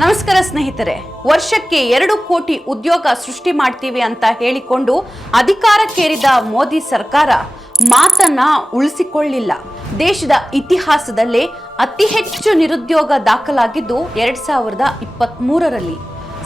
ನಮಸ್ಕಾರ ಸ್ನೇಹಿತರೆ. ವರ್ಷಕ್ಕೆ ಎರಡು ಕೋಟಿ ಉದ್ಯೋಗ ಸೃಷ್ಟಿ ಮಾಡ್ತೀವಿ ಅಂತ ಹೇಳಿಕೊಂಡು ಅಧಿಕಾರಕ್ಕೇರಿದ ಮೋದಿ ಸರ್ಕಾರ ಮಾತನ್ನ ಉಳಿಸಿಕೊಳ್ಳಿಲ್ಲ. ದೇಶದ ಇತಿಹಾಸದಲ್ಲೇ ಅತಿ ಹೆಚ್ಚು ನಿರುದ್ಯೋಗ ದಾಖಲಾಗಿದ್ದು ಎರಡ್ ಸಾವಿರದ ಇಪ್ಪತ್ತ್ ಮೂರರಲ್ಲಿ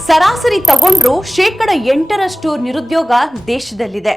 ಸರಾಸರಿ ತಗೊಂಡ್ರು ಶೇಕಡ ಎಂಟರಷ್ಟು ನಿರುದ್ಯೋಗ ದೇಶದಲ್ಲಿದೆ.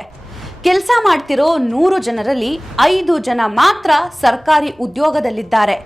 ಕೆಲಸ ಮಾಡ್ತಿರೋ ನೂರು ಜನರಲ್ಲಿ ಐದು ಜನ ಮಾತ್ರ ಸರ್ಕಾರಿ ಉದ್ಯೋಗದಲ್ಲಿದ್ದಾರೆ.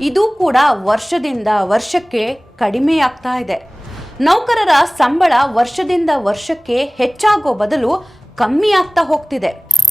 ಇದು ಕೂಡ ವರ್ಷದಿಂದ ವರ್ಷಕ್ಕೆ ಕಡಿಮೆಯಾಗ್ತಾ ಇದೆ. ನೌಕರರ ಸಂಬಳ ವರ್ಷದಿಂದ ವರ್ಷಕ್ಕೆ ಹೆಚ್ಚಾಗೋ ಬದಲು ಕಮ್ಮಿ ಆಗ್ತಾ ಹೋಗ್ತಿದೆ.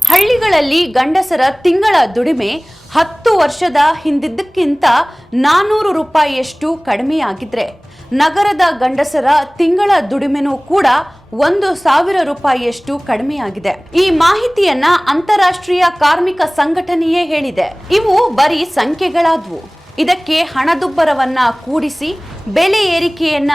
ಹಳ್ಳಿಗಳಲ್ಲಿ ಗಂಡಸರ ತಿಂಗಳ ದುಡಿಮೆ ಹತ್ತು ವರ್ಷದ ಹಿಂದಿದ್ದಕ್ಕಿಂತ ನಾನ್ನೂರು ರೂಪಾಯಿಯಷ್ಟು ಕಡಿಮೆಯಾಗಿದ್ರೆ, ನಗರದ ಗಂಡಸರ ತಿಂಗಳ ದುಡಿಮೆನೂ ಕೂಡ ಒಂದು ಸಾವಿರ ರೂಪಾಯಿಯಷ್ಟು ಕಡಿಮೆಯಾಗಿದೆ. ಈ ಮಾಹಿತಿಯನ್ನ ಅಂತಾರಾಷ್ಟ್ರೀಯ ಕಾರ್ಮಿಕ ಸಂಘಟನೆಯೇ ಹೇಳಿದೆ. ಇವು ಬರೀ ಸಂಖ್ಯೆಗಳಾದ್ವು. ಇದಕ್ಕೆ ಹಣದುಬ್ಬರವನ್ನು ಕೂಡಿಸಿ, ಬೆಲೆ ಏರಿಕೆಯನ್ನ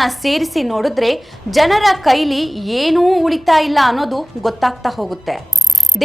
ಸೇರಿಸಿ ನೋಡಿದ್ರೆ ಜನರ ಕೈಲಿ ಏನೂ ಉಳಿತಾ ಇಲ್ಲ ಅನ್ನೋದು ಗೊತ್ತಾಗ್ತಾ ಹೋಗುತ್ತೆ.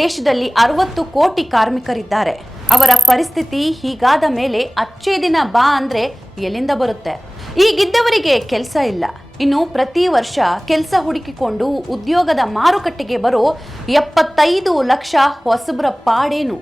ದೇಶದಲ್ಲಿ ಅರವತ್ತು ಕೋಟಿ ಕಾರ್ಮಿಕರಿದ್ದಾರೆ. ಅವರ ಪರಿಸ್ಥಿತಿ ಹೀಗಾದ ಮೇಲೆ ಅಚ್ಚೇ ದಿನ ಬಾ ಅಂದ್ರೆ ಎಲ್ಲಿಂದ ಬರುತ್ತೆ? ಈಗಿದ್ದವರಿಗೆ ಕೆಲಸ ಇಲ್ಲ. ಇನ್ನು ಪ್ರತಿ ವರ್ಷ ಕೆಲಸ ಹುಡುಕಿಕೊಂಡು ಉದ್ಯೋಗದ ಮಾರುಕಟ್ಟೆಗೆ ಬರೋ ಎಪ್ಪತ್ತೈದು ಲಕ್ಷ ಹೊಸಬರ ಪಾಡೇನು?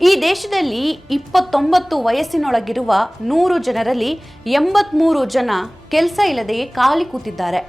ಈ ದೇಶದಲ್ಲಿ ಇಪ್ಪತ್ತೊಂಬತ್ತು ವಯಸ್ಸಿನೊಳಗಿರುವ ನೂರು ಜನರಲ್ಲಿ ಎಂಬತ್ಮೂರು ಜನ ಕೆಲಸ ಇಲ್ಲದೆ ಖಾಲಿ ಕೂತಿದ್ದಾರೆ.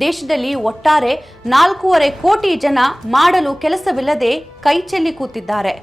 ದೇಶದಲ್ಲಿ ಒಟ್ಟಾರೆ ನಾಲ್ಕೂವರೆ ಕೋಟಿ ಜನ ಮಾಡಲು ಕೆಲಸವಿಲ್ಲದೆ ಕೈಚೆಲ್ಲಿ ಕೂತಿದ್ದಾರೆ.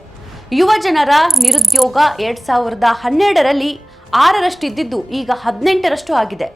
ಯುವ ಜನರ ನಿರುದ್ಯೋಗ ಎರಡ್ ಸಾವಿರದ ಹನ್ನೆರಡರಲ್ಲಿ ಆರರಷ್ಟಿದ್ದಿದ್ದು ಈಗ ಹದಿನೆಂಟರಷ್ಟು ಆಗಿದೆ.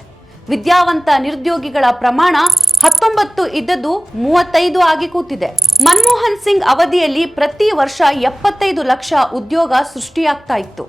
ವಿದ್ಯಾವಂತ ನಿರುದ್ಯೋಗಿಗಳ ಪ್ರಮಾಣ ಹತ್ತೊಂಬತ್ತು ಇದ್ದದ್ದು ಮೂವತ್ತೈದು ಆಗಿ ಕೂತಿದೆ. ಮನಮೋಹನ್ ಸಿಂಗ್ ಅವಧಿಯಲ್ಲಿ ಪ್ರತಿ ವರ್ಷ ಎಪ್ಪತ್ತೈದು ಲಕ್ಷ ಉದ್ಯೋಗ ಸೃಷ್ಟಿಯಾಗ್ತಾ ಇತ್ತು.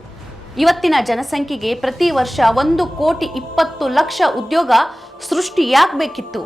ಇವತ್ತಿನ ಜನಸಂಖ್ಯೆಗೆ ಪ್ರತಿ ವರ್ಷ ಒಂದು ಕೋಟಿ ಇಪ್ಪತ್ತು ಲಕ್ಷ ಉದ್ಯೋಗ ಸೃಷ್ಟಿಯಾಗಬೇಕಿತ್ತು.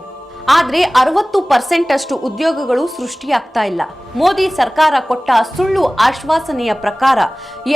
ಆದರೆ ಅರವತ್ತು ಪರ್ಸೆಂಟ್ ಅಷ್ಟು ಉದ್ಯೋಗಗಳು ಸೃಷ್ಟಿಯಾಗ್ತಾ ಇಲ್ಲ. ಮೋದಿ ಸರ್ಕಾರ ಕೊಟ್ಟ ಸುಳ್ಳು ಆಶ್ವಾಸನೆಯ ಪ್ರಕಾರ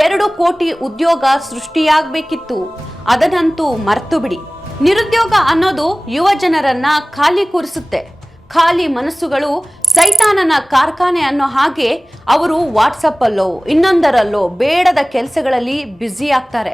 ಎರಡು ಕೋಟಿ ಉದ್ಯೋಗ ಸೃಷ್ಟಿಯಾಗಬೇಕಿತ್ತು. ಅದನ್ನಂತೂ ಮರ್ತು ಬಿಡಿ. ನಿರುದ್ಯೋಗ ಅನ್ನೋದು ಯುವ ಜನರನ್ನ ಖಾಲಿ ಕೂರಿಸುತ್ತೆ. ಖಾಲಿ ಮನಸ್ಸುಗಳು ಸೈತಾನನ ಕಾರ್ಖಾನೆ ಅನ್ನೋ ಹಾಗೆ ಅವರು ವಾಟ್ಸಪ್ಪಲ್ಲೋ, ಇನ್ನೊಂದರಲ್ಲೋ ಬೇಡದ ಕೆಲಸಗಳಲ್ಲಿ ಬ್ಯುಸಿ ಆಗ್ತಾರೆ.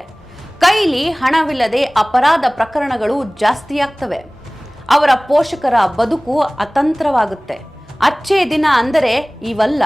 ಕೈಲಿ ಹಣವಿಲ್ಲದೆ ಅಪರಾಧ ಪ್ರಕರಣಗಳು ಜಾಸ್ತಿ ಆಗ್ತವೆ. ಅವರ ಪೋಷಕರ ಬದುಕು ಅತಂತ್ರವಾಗುತ್ತೆ. ಅಚ್ಚೇ ದಿನ ಅಂದರೆ ಇವಲ್ಲ.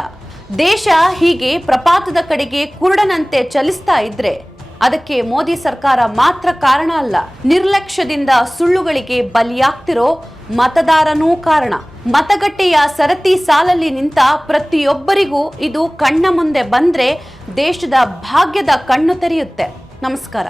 ದೇಶ ಹೀಗೆ ಪ್ರಪಾತದ ಕಡೆಗೆ ಕುರುಡನಂತೆ ಚಲಿಸ್ತಾ ಇದ್ರೆ ಅದಕ್ಕೆ ಮೋದಿ ಸರ್ಕಾರ ಮಾತ್ರ ಕಾರಣ ಅಲ್ಲ, ನಿರ್ಲಕ್ಷ್ಯದಿಂದ ಸುಳ್ಳುಗಳಿಗೆ ಬಲಿಯಾಗ್ತಿರೋ ಮತದಾರನೂ ಕಾರಣ. ಮತಗಟ್ಟೆಯ ಸರತಿ ಸಾಲಲ್ಲಿ ನಿಂತ ಪ್ರತಿಯೊಬ್ಬರಿಗೂ ಇದು ಕಣ್ಣ ಮುಂದೆ ಬಂದ್ರೆ ದೇಶದ ಭಾಗ್ಯದ ಕಣ್ಣು ತೆರೆಯುತ್ತೆ. ನಮಸ್ಕಾರ.